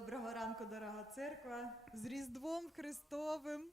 Доброго ранку, дорога церква, з Різдвом Христовим.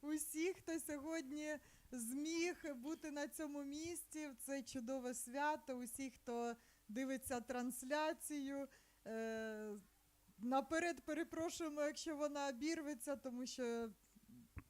Усіх, хто сьогодні зміг бути на цьому місці в це чудове свято, усіх, хто дивиться трансляцію. Е, наперед перепрошуємо, якщо вона обірветься, тому що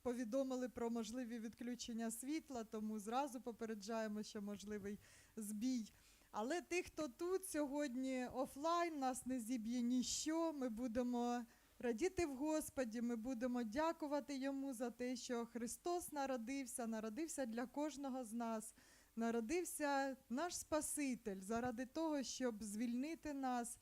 повідомили про можливі відключення світла, тому зразу попереджаємо, що можливий збій. Але тих, хто тут сьогодні офлайн, нас не зіб'є ніщо. Ми будемо радіти в Господі, ми будемо дякувати Йому за те, що Христос народився, народився для кожного з нас. Народився наш Спаситель заради того, щоб звільнити нас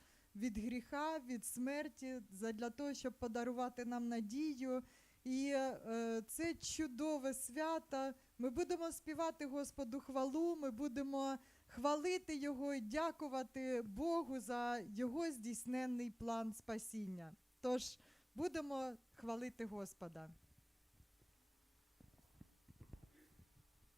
від гріха, від смерті, для того, щоб подарувати нам надію. І е, це чудове свято. Ми будемо співати Господу хвалу, ми будемо хвалити Його і дякувати Богу за Його здійсненний план спасіння. Тож будемо хвалити Господа.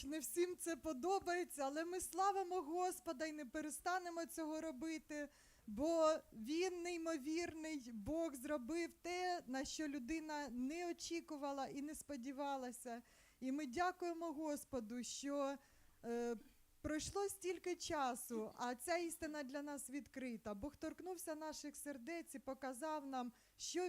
Хоч не всім це подобається, але ми славимо Господа і не перестанемо цього робити, бо Він неймовірний, Бог зробив те, на що людина не очікувала і не сподівалася. І ми дякуємо Господу, що е, пройшло стільки часу, а ця істина для нас відкрита. Бог торкнувся наших сердець і показав нам, що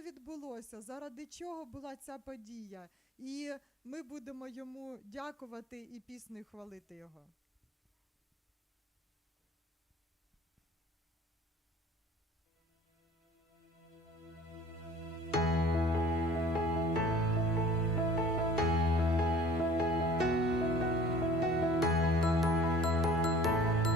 відбулося, заради чого була ця подія. І ми будемо йому дякувати і пісною хвалити його.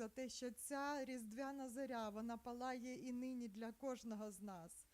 за те, що ця різдвяна заря вона палає і нині для кожного з нас.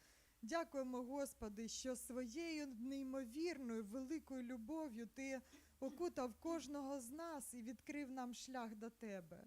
Дякуємо, Господи, що своєю неймовірною великою любов'ю Ти окутав кожного з нас і відкрив нам шлях до Тебе.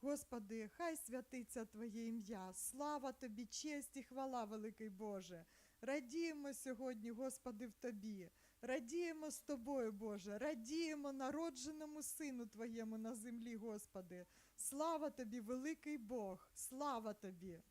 Господи, хай святиться Твоє ім'я, слава Тобі, честь і хвала, великий Боже. Радіємо сьогодні, Господи, в Тобі, радіємо з Тобою, Боже, радіємо народженому Сину Твоєму на землі, Господи. Слава тобі, великий Бог! Слава тобі!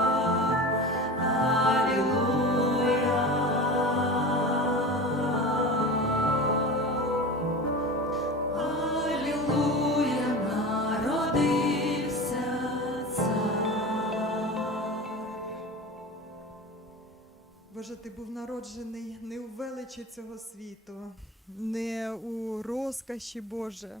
Був народжений не у величі цього світу, не у розкоші Боже.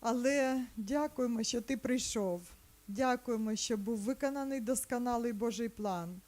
Але дякуємо, що ти прийшов. Дякуємо, що був виконаний досконалий Божий план.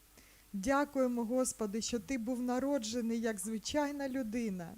Дякуємо, Господи, що ти був народжений як звичайна людина,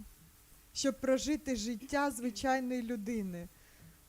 щоб прожити життя звичайної людини.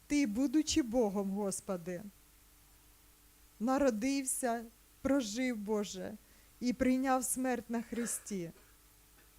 Ти, будучи Богом, Господи, народився, прожив Боже і прийняв смерть на Христі.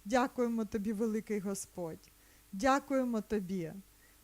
Дякуємо тобі, великий Господь. Дякуємо тобі.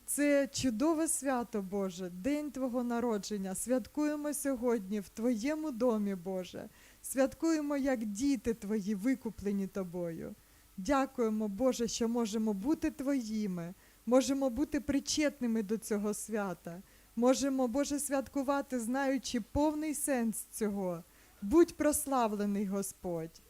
Це чудове свято, Боже, день Твого народження. Святкуємо сьогодні в Твоєму домі, Боже. Святкуємо як діти Твої, викуплені Тобою. Дякуємо, Боже, що можемо бути Твоїми, можемо бути причетними до цього свята. Можемо, Боже, святкувати, знаючи повний сенс цього. Будь прославлений Господь.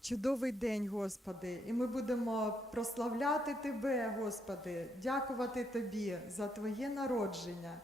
Чудовий день, Господи, і ми будемо прославляти Тебе, Господи, дякувати Тобі за Твоє народження.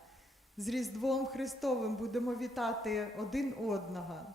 З Різдвом Христовим будемо вітати один одного.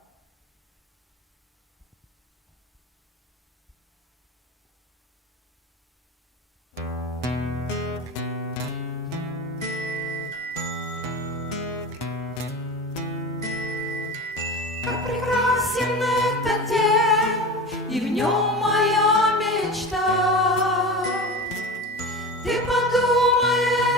И в нем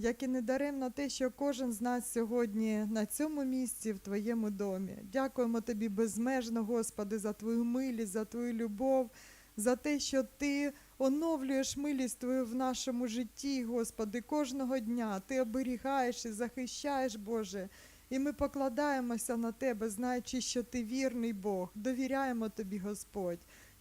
як і не даремно те, що кожен з нас сьогодні на цьому місці в Твоєму домі. Дякуємо Тобі безмежно, Господи, за Твою милість, за Твою любов, за те, що Ти оновлюєш милість Твою в нашому житті, Господи, кожного дня. Ти оберігаєш і захищаєш, Боже. І ми покладаємося на Тебе, знаючи, що Ти вірний Бог. Довіряємо Тобі, Господь.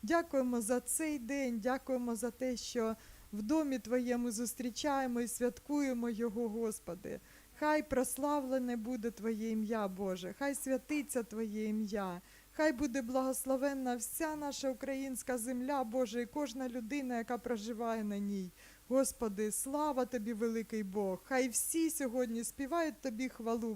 Дякуємо за цей день, дякуємо за те, що в домі Твоєму зустрічаємо і святкуємо Його, Господи. Хай прославлене буде Твоє ім'я, Боже, хай святиться Твоє ім'я, хай буде благословенна вся наша українська земля, Боже, і кожна людина, яка проживає на ній. Господи, слава Тобі, великий Бог. Хай всі сьогодні співають Тобі хвалу,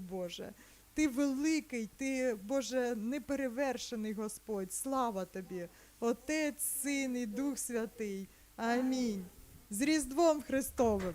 Боже. Ти великий, ти, Боже, неперевершений Господь. Слава Тобі, Отець, Син і Дух Святий. Амінь. З Різдвом Христовим.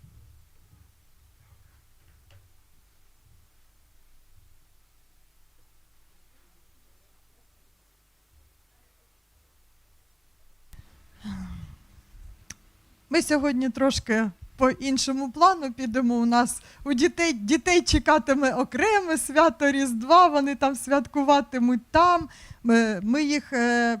Ми сьогодні трошки по іншому плану підемо. У нас у дітей, дітей чекатиме окреме свято Різдва, вони там святкуватимуть там. Ми, ми їх е,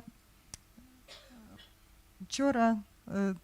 вчора. Е,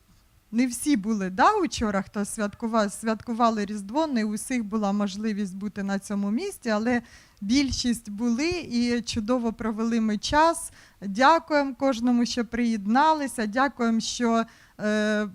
не всі були, да, учора, хто святкував, святкували Різдво, не у всіх була можливість бути на цьому місці, але більшість були і чудово провели ми час. Дякуємо кожному, що приєдналися. Дякуємо, що е,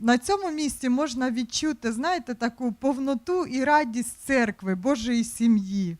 на цьому місці можна відчути, знаєте, таку повноту і радість церкви, Божої сім'ї.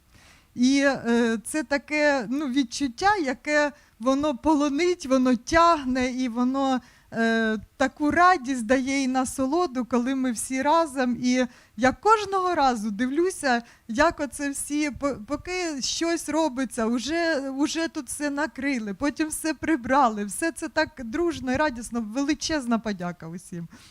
І е, це таке ну, відчуття, яке воно полонить, воно тягне і воно е, таку радість дає і насолоду, коли ми всі разом. І я кожного разу дивлюся, як оце всі, поки щось робиться, вже, вже тут все накрили, потім все прибрали. Все це так дружно і радісно. Величезна подяка усім.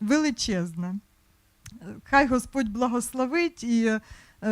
Величезна. Хай Господь благословить і е,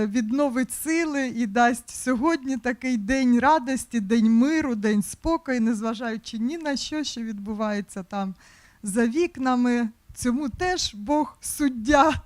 відновить сили і дасть сьогодні такий день радості, день миру, день спокою, незважаючи ні на що, що відбувається там за вікнами. Цьому теж Бог суддя.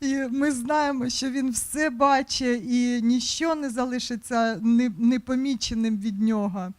І ми знаємо, що Він все бачить і ніщо не залишиться непоміченим від нього.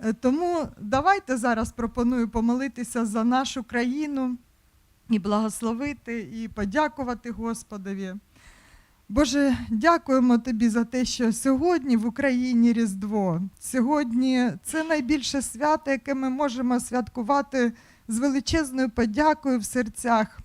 Е, Тому давайте зараз пропоную помолитися за нашу країну і благословити, і подякувати Господові. Боже, дякуємо Тобі за те, що сьогодні в Україні Різдво. Сьогодні це найбільше свято, яке ми можемо святкувати з величезною подякою в серцях.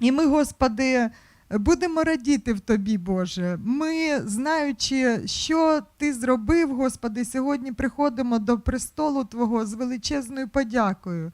І ми, Господи, будемо радіти в Тобі, Боже. Ми, знаючи, що Ти зробив, Господи, сьогодні приходимо до престолу Твого з величезною подякою.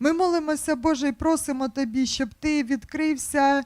Ми молимося, Боже, і просимо Тобі, щоб Ти відкрився,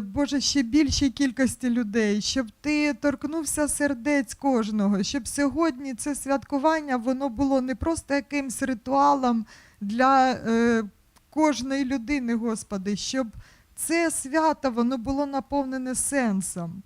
Боже, ще більшій кількості людей, щоб Ти торкнувся сердець кожного, щоб сьогодні це святкування воно було не просто якимсь ритуалом для е, кожної людини, Господи, щоб це свято воно було наповнене сенсом.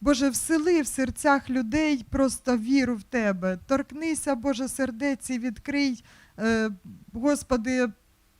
Боже, всели в серцях людей просто віру в Тебе. Торкнися, Боже, сердець і відкрий, е, Господи,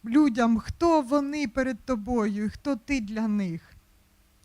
людям, хто вони перед Тобою, хто Ти для них.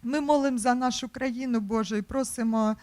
Ми молимо за нашу країну, Боже, і просимо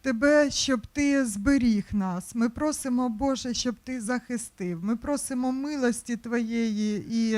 Тебе, щоб Ти зберіг нас. Ми просимо, Боже, щоб Ти захистив. Ми просимо милості Твоєї і.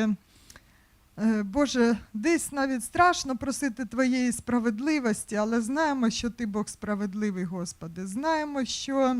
Е, Боже, десь навіть страшно просити Твоєї справедливості, але знаємо, що Ти Бог справедливий, Господи. Знаємо, що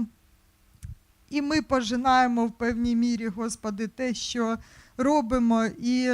і ми пожинаємо в певній мірі, Господи, те, що робимо, і,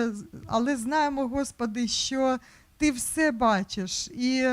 але знаємо, Господи, що Ти все бачиш. І,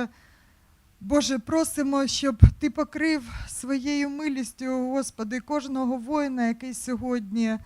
Боже, просимо, щоб Ти покрив своєю милістю, Господи, кожного воїна, який сьогодні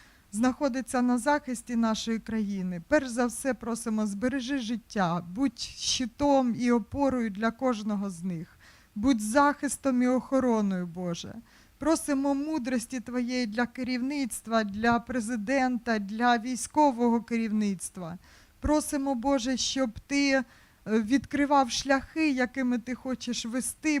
знаходиться на захисті нашої країни. Перш за все просимо, збережи життя, будь щитом і опорою для кожного з них, будь захистом і охороною, Боже. Просимо мудрості Твоєї для керівництва, для президента, для військового керівництва. Просимо, Боже, щоб Ти е, відкривав шляхи, якими Ти хочеш вести,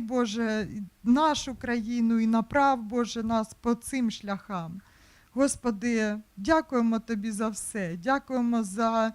Боже, нашу країну і направ, Боже, нас по цим шляхам. Господи, дякуємо Тобі за все. Дякуємо за,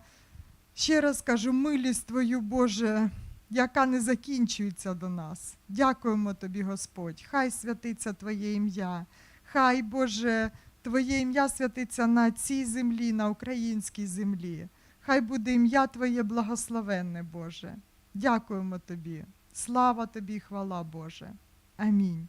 ще раз кажу, милість Твою, Боже, яка не закінчується до нас. Дякуємо Тобі, Господь. Хай святиться Твоє ім'я. Хай, Боже, Твоє ім'я святиться на цій землі, на українській землі. Хай буде ім'я Твоє благословенне, Боже. Дякуємо Тобі. Слава Тобі, і хвала Боже. Амінь.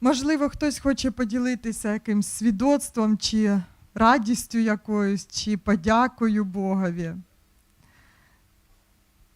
Можливо, хтось хоче поділитися якимсь свідоцтвом, чи радістю якоюсь, чи подякою Богові.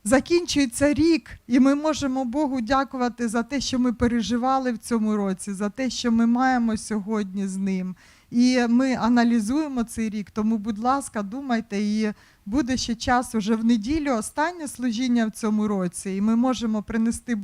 Закінчується рік, і ми можемо Богу дякувати за те, що ми переживали в цьому році, за те, що ми маємо сьогодні з ним. І ми аналізуємо цей рік. Тому, будь ласка, думайте, і буде ще час уже в неділю останнє служіння в цьому році, і ми можемо принести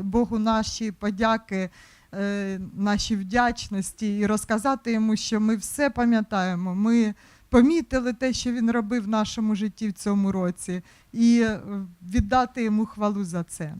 Богу, наші подяки, е, наші вдячності і розказати йому, що ми все пам'ятаємо. Ми помітили те, що він робив в нашому житті в цьому році, і е, віддати йому хвалу за це.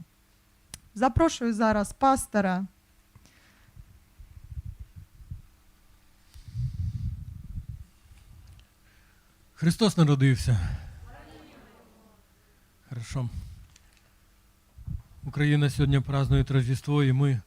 Запрошую зараз пастора. Христос народився. Хорошо. Украина сегодня празднует Рождество, и мы,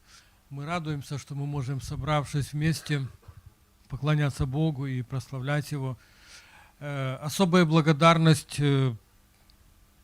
мы радуемся, что мы можем, собравшись вместе, поклоняться Богу и прославлять Его. Э, особая благодарность э,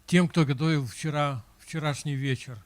тем, кто готовил вчера, вчерашний вечер.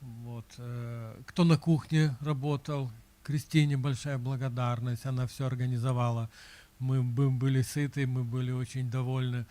Вот, э, кто на кухне работал, Кристине большая благодарность, она все организовала. Мы бы- были сыты, мы были очень довольны.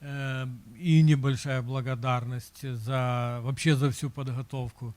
Э, И небольшая благодарность за вообще за всю подготовку.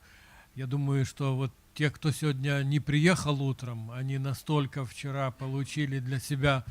Я думаю, что вот те, кто сегодня не приехал утром, они настолько вчера получили для себя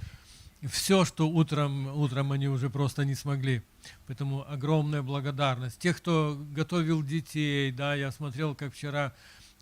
все, что утром, утром они уже просто не смогли. Поэтому огромная благодарность. Тех, кто готовил детей, да, я смотрел, как вчера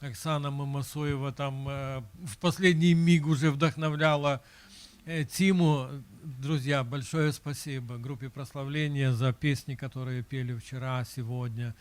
Оксана Мамасоева там э, в последний миг уже вдохновляла э, Тиму. Друзья, большое спасибо группе прославления за песни, которые пели вчера, сегодня.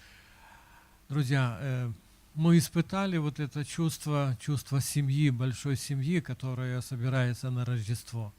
Друзья, э, мы испытали вот это чувство, чувство семьи, большой семьи, которая собирается на Рождество.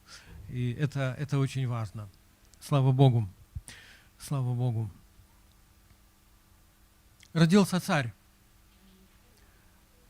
И это, это очень важно. Слава Богу. Слава Богу. Родился царь.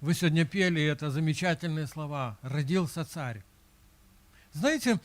Вы сегодня пели это замечательные слова. Родился царь. Знаете,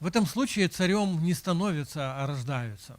в этом случае царем не становятся, а рождаются.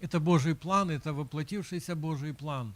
Это Божий план, это воплотившийся Божий план.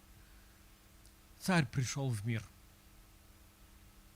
Царь пришел в мир.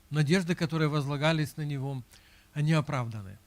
Надежды, которые возлагались на него, они оправданы.